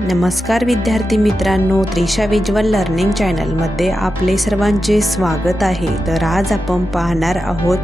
नमस्कार विद्यार्थी मित्रांनो त्रिशा विज्वल लर्निंग चॅनलमध्ये आपले सर्वांचे स्वागत आहे. तर आज आपण पाहणार आहोत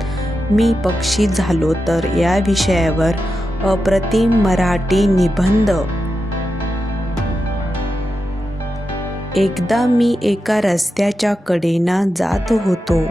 मी पक्षी झालो तर या विषयावर अप्रतिम मराठी निबंध. एकदा मी एका रस्त्याच्या कडेना जात होतो.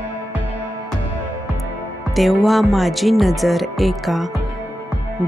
तेव्हा माझी नजर एका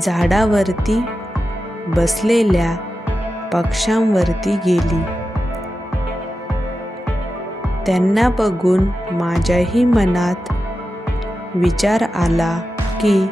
झाडावरती बसलेल्या पक्ष्यांवरती गेली. त्यांना बघून माझ्याही मनात विचार आला की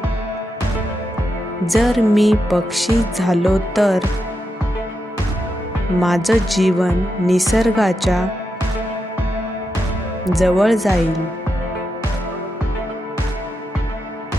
जर मी पक्षी झालो तर माझं जीवन निसर्गाच्या जवळ जाईल.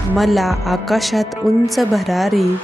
मला आकाशात उंच भरारी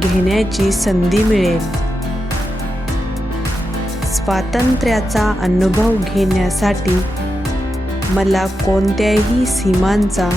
घेण्याची संधी मिळेल. स्वातंत्र्याचा अनुभव घेण्यासाठी मला कोणत्याही सीमांचा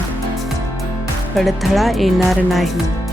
अडथळा येणार नाही.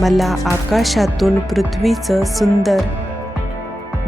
मला आकाशातून पृथ्वीचं सुंदर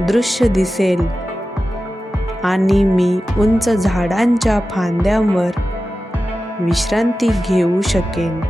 दृश्य दिसेल आणि मी उंच झाडांच्या फांद्यांवर विश्रांती घेऊ शकेन.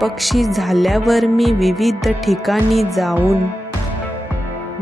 पक्षी झाल्यावर मी विविध ठिकाणी जाऊन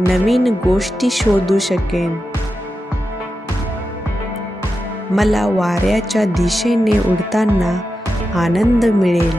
नवीन गोष्टी शोधू शकेन. मला वाऱ्याच्या दिशेने उडताना आनंद मिळेल.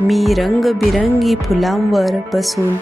मी रंगबिरंगी फुलांवर बसून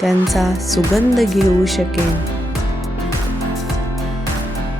त्यांचा सुगंध घेऊ शकेन.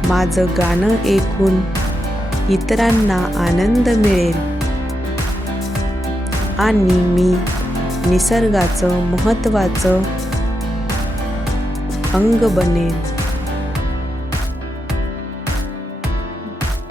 माझं गाणं ऐकून इतरांना आनंद मिळेल. आणि मी निसर्गाचं महत्त्वाचं अंग बनेन.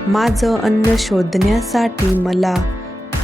माझं अन्न शोधण्यासाठी मला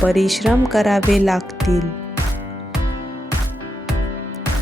परिश्रम करावे लागतील.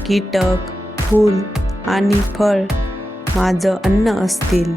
कीटक फूल आणि फळ माझं अन्न असतील.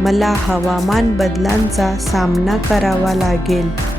मला हवामान बदलांचा सामना करावा लागेल.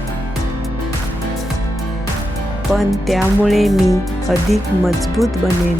पण त्यामुळे मी अधिक मजबूत बनेन.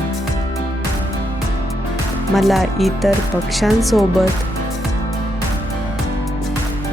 मला इतर पक्षांसोबत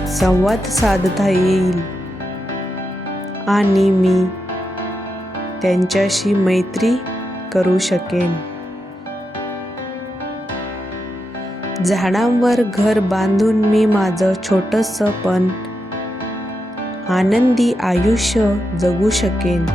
संवाद साधता येईल. आणि मी त्यांच्याशी मैत्री करू शकेन. झाडांवर घर बांधून मी माझं छोटंसं पण आनंदी आयुष्य जगू शकेन.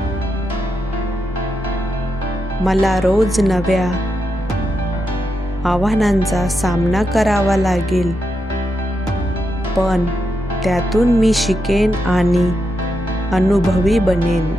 मला रोज नव्या आव्हानांचा सामना करावा लागेल. पण त्यातून मी शिकेन आणि अनुभवी बनेन.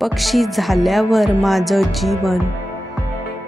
पक्षी झाल्यावर माझं जीवन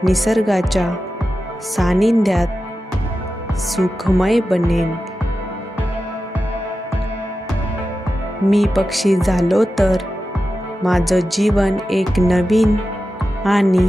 निसर्गाच्या सानिध्यात सुखमय बनेन. मी पक्षी झालो तर माझं जीवन एक नवीन आणि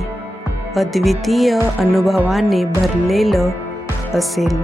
अद्वितीय अनुभवाने भरलेलं असेल.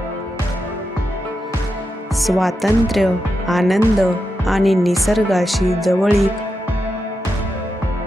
स्वातंत्र्य आनंद आणि निसर्गाशी जवळीक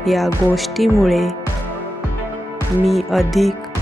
या गोष्टीमुळे मी अधिक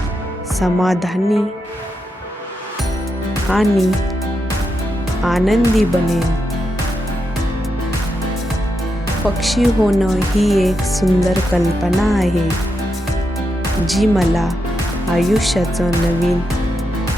समाधानी आणि आनंदी बनेन. पक्षी होणं ही एक सुंदर कल्पना आहे जी मला आयुष्याचं नवीन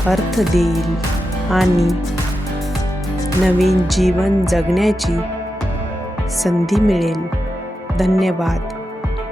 अर्थ देईल आणि नवीन जीवन जगण्याची संधी मिळेल. धन्यवाद.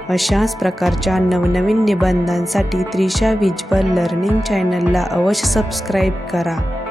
अशाच प्रकारच्या नवनवीन निबंधांसाठी त्रिशा विज्वल लर्निंग चॅनलला अवश्य सबस्क्राईब करा.